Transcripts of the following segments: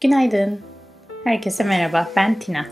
Günaydın. Herkese merhaba. Ben Tina.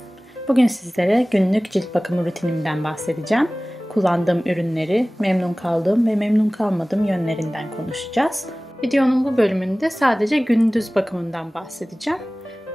Bugün sizlere günlük cilt bakımı rutinimden bahsedeceğim. Kullandığım ürünleri, memnun kaldığım ve memnun kalmadığım yönlerinden konuşacağız. Videonun bu bölümünde sadece gündüz bakımından bahsedeceğim.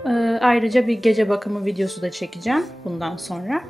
Ee, ayrıca bir gece bakımı videosu da çekeceğim bundan sonra.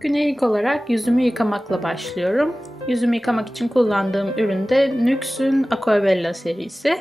Güne ilk olarak yüzümü yıkamakla başlıyorum. Yüzümü yıkamak için kullandığım ürün de NYX'ün Aquabella serisi.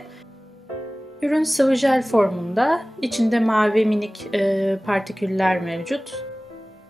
Ürün sıvı jel formunda. İçinde mavi minik e, partiküller mevcut.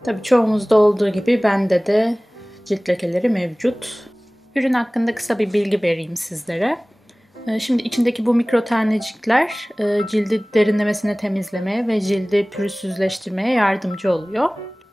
Tabii çoğumuzda olduğu gibi bende de cilt lekeleri mevcut. Ürün hakkında kısa bir bilgi vereyim sizlere. E, şimdi içindeki bu mikro tanecikler e, cildi derinlemesine temizlemeye ve cildi pürüzsüzleştirmeye yardımcı oluyor.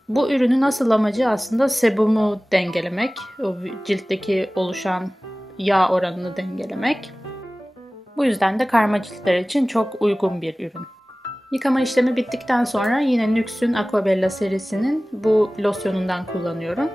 Bu ürünün asıl amacı aslında sebumu dengelemek, o ciltteki oluşan yağ oranını dengelemek. Bu yüzden de karma ciltler için çok uygun bir ürün. Yıkama işlemi bittikten sonra yine NYX'ün Aquabella serisinin bu losyonundan kullanıyorum.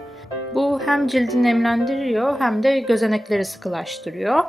Bu hem cildi nemlendiriyor hem de gözenekleri sıkılaştırıyor.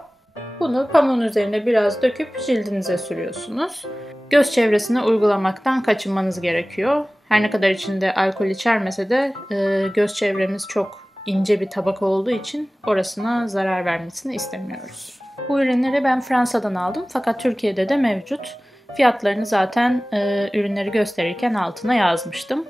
Bunu pamuğun üzerine biraz döküp cildinize sürüyorsunuz. Göz çevresine uygulamaktan kaçınmanız gerekiyor. Her ne kadar içinde alkol içermese de e, göz çevremiz çok ince bir tabaka olduğu için orasına zarar vermesini istemiyoruz. Bu ürünleri ben Fransa'dan aldım fakat Türkiye'de de mevcut. Fiyatlarını zaten e, ürünleri gösterirken altına yazmıştım.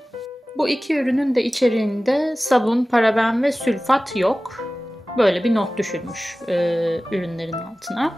Bu iki ürünün de içeriğinde sabun, paraben ve sülfat yok. Böyle bir not düşülmüş e, ürünlerin altına.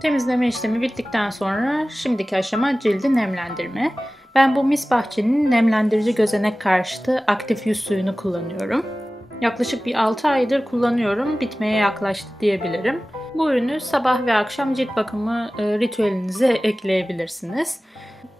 Temizleme işlemi bittikten sonra şimdiki aşama cildi nemlendirme. Ben bu Mis Bahçe'nin nemlendirici gözenek karşıtı aktif yüz suyunu kullanıyorum. Yaklaşık bir 6 aydır kullanıyorum. Bitmeye yaklaştı diyebilirim. Bu ürünü sabah ve akşam cilt bakımı e, ritüelinize ekleyebilirsiniz.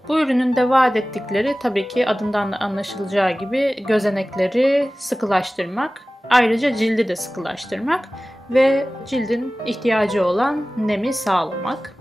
Bu ürünün de vaat ettikleri tabii ki adından da anlaşılacağı gibi gözenekleri sıkılaştırmak, ayrıca cildi de sıkılaştırmak ve cildin ihtiyacı olan nemi sağlamak.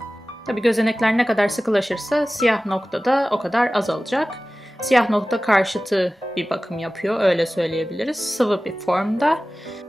Tabi gözenekler ne kadar sıkılaşırsa siyah nokta da o kadar azalacak. Siyah nokta karşıtı bir bakım yapıyor öyle söyleyebiliriz. Sıvı bir formda.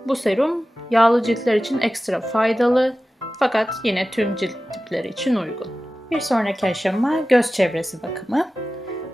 Bu serum yağlı ciltler için ekstra faydalı fakat yine tüm cilt tipleri için uygun. Bir sonraki aşama göz çevresi bakımı.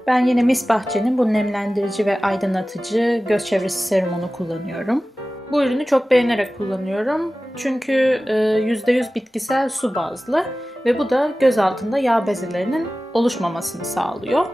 Ben yine Mis Bahçe'nin bu nemlendirici ve aydınlatıcı göz çevresi serumunu kullanıyorum. Bu ürünü çok beğenerek kullanıyorum. Çünkü %100 bitkisel su bazlı ve bu da göz altında yağ bezelerinin oluşmamasını sağlıyor.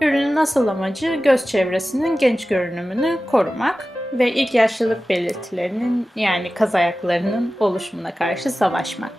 Ürünün asıl amacı göz çevresinin genç görünümünü korumak ve ilk yaşlılık belirtilerinin yani kaz ayaklarının oluşumuna karşı savaşmak.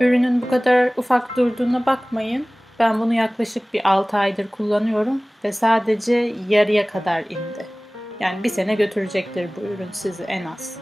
Ürünün bu kadar ufak durduğuna bakmayın. Ben bunu yaklaşık bir 6 aydır kullanıyorum ve sadece yarıya kadar indi. Yani bir sene götürecektir bu ürün sizi en az.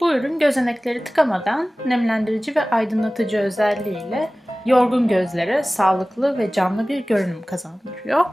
Bu ürün gözenekleri tıkamadan nemlendirici ve aydınlatıcı özelliğiyle yorgun gözlere sağlıklı ve canlı bir görünüm kazandırıyor.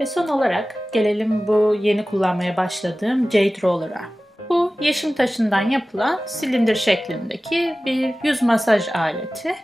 Ve son olarak gelelim bu yeni kullanmaya başladığım Jade Roller'a. Bu yeşim taşından yapılan silindir şeklindeki bir yüz masaj aleti.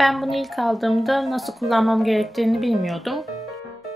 Ben bunu ilk aldığımda nasıl kullanmam gerektiğini bilmiyordum.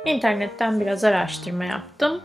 İnternetten biraz araştırma yaptım.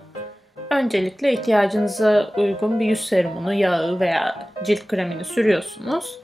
Öncelikle ihtiyacınıza uygun bir yüz serumunu, yağı veya cilt kremini sürüyorsunuz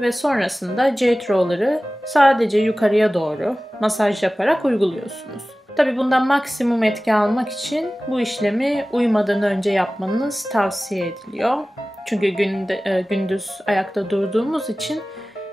ve sonrasında Jade Roller'ı sadece yukarıya doğru masaj yaparak uyguluyorsunuz. Tabi bundan maksimum etki almak için bu işlemi uyumadan önce yapmanız tavsiye ediliyor. Çünkü günde, e, gündüz ayakta durduğumuz için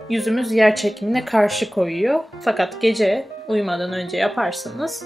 yüzümüz yer çekimine karşı koyuyor. Fakat gece uyumadan önce yaparsanız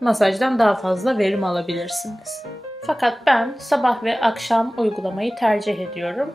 masajdan daha fazla verim alabilirsiniz. Fakat ben sabah ve akşam uygulamayı tercih ediyorum.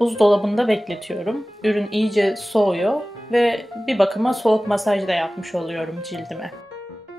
Buzdolabında bekletiyorum. Ürün iyice soğuyor ve bir bakıma soğuk masaj da yapmış oluyorum cildime.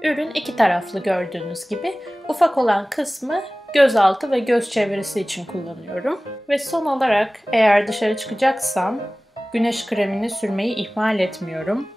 Ürün iki taraflı gördüğünüz gibi. Ufak olan kısmı gözaltı ve göz çevresi için kullanıyorum. Ve son olarak eğer dışarı çıkacaksam güneş kremini sürmeyi ihmal etmiyorum.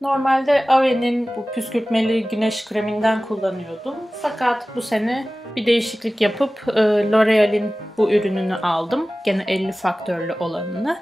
Normalde Ave'nin bu püskürtmeli güneş kreminden kullanıyordum. Fakat bu sene bir değişiklik yapıp e, L'Oreal'in bu ürününü aldım. Gene 50 faktörlü olanını.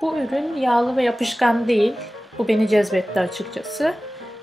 Bu ürün yağlı ve yapışkan değil. Bu beni cezbetti açıkçası.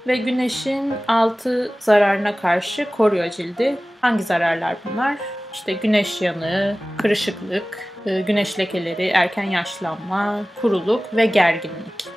Ve güneşin altı zararına karşı koruyor cildi. Hangi zararlar bunlar? İşte güneş yanığı, kırışıklık, e, güneş lekeleri, erken yaşlanma, kuruluk ve gerginlik.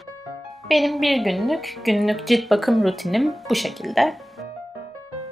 Benim bir günlük günlük cilt bakım rutinim bu şekilde.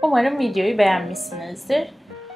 Umarım videoyu beğenmişsinizdir.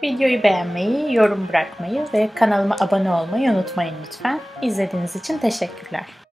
Videoyu beğenmeyi, yorum bırakmayı ve kanalıma abone olmayı unutmayın lütfen. İzlediğiniz için teşekkürler.